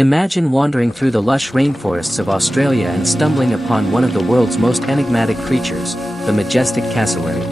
Imagine wandering through the lush rainforests of Australia and stumbling upon one of the world's most enigmatic creatures, the majestic cassowary.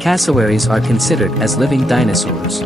Cassowaries are considered as living dinosaurs.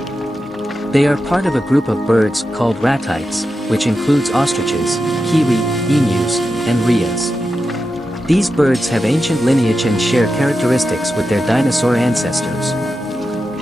They are part of a group of birds called ratites, which includes ostriches, kiwi, emus, and rheas. These birds have ancient lineage and share characteristics with their dinosaur ancestors.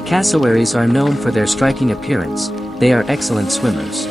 Cassowaries are known for their striking appearance, they are excellent swimmers.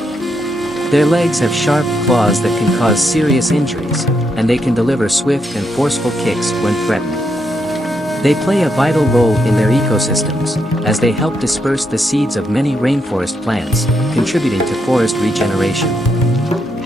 Their legs have sharp claws that can cause serious injuries, and they can deliver swift and forceful kicks when threatened. They play a vital role in their ecosystems, as they help disperse the seeds of many rainforest plants, contributing to forest regeneration.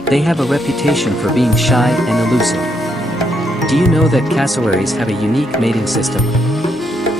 They have a reputation for being shy and elusive. Do you know that cassowaries have a unique mating system?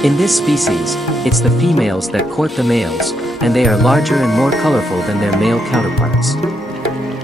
In this species, it's the females that court the males, and they are larger and more colorful than their male counterparts.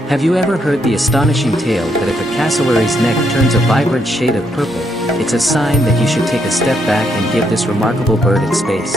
Have you ever heard the astonishing tale that if a cassowary's neck turns a vibrant shade of purple, it's a sign that you should take a step back and give this remarkable bird its space?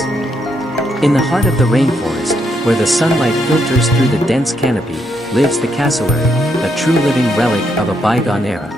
In the heart of the rainforest, where the sunlight filters through the dense canopy, lives the cassowary, a true living relic of a bygone era.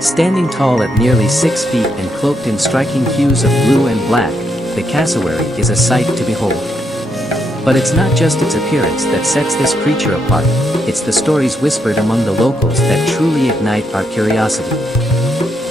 Standing tall at nearly 6 feet and cloaked in striking hues of blue and black, the cassowary is a sight to behold. But it's not just its appearance that sets this creature apart, it's the stories whispered among the locals that truly ignite our curiosity.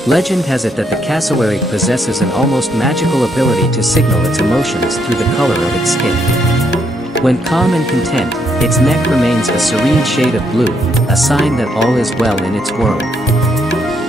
Legend has it that the cassowary possesses an almost magical ability to signal its emotions through the color of its skin. When calm and content, its neck remains a serene shade of blue, a sign that all is well in its world.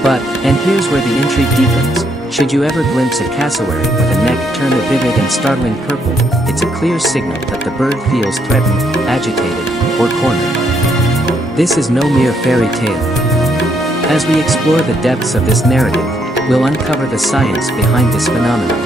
But, and here's where the intrigue deepens, should you ever glimpse a cassowary with a neck turn a vivid and startling purple, it's a clear signal that the bird feels threatened, agitated, or cornered. This is no mere fairy tale. As we explore the depths of this narrative, we'll uncover the science behind this phenomenon.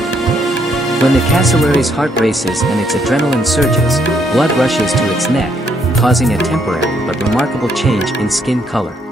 When the cassowary's heart races and its adrenaline surges, blood rushes to its neck, causing a temporary but remarkable change in skin color.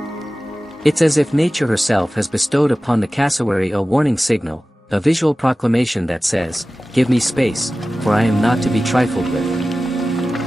It's as if nature herself has bestowed upon the cassowary a warning signal, a visual proclamation that says, Give me space, for I am not to be trifled with.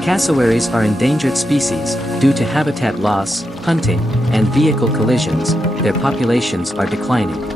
Cassowaries are endangered species, due to habitat loss, hunting, and vehicle collisions, their populations are declining.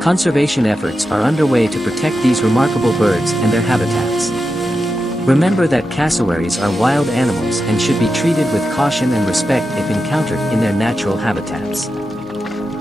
Conservation efforts are underway to protect these remarkable birds and their habitats. Remember that cassowaries are wild animals and should be treated with caution and respect if encountered in their natural habitats.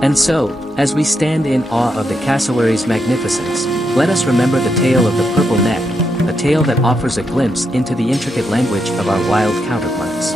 And so, as we stand in awe of the cassowary's magnificence, let us remember the tale of the purple neck, a tale that offers a glimpse into the intricate language of our wild counterparts.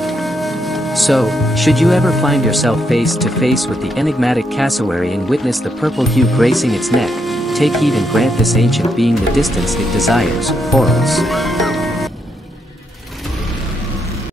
So, should you ever find yourself face to face with the enigmatic cassowary and witness the purple hue gracing its neck, take heed and grant this ancient being the distance it desires, Orals.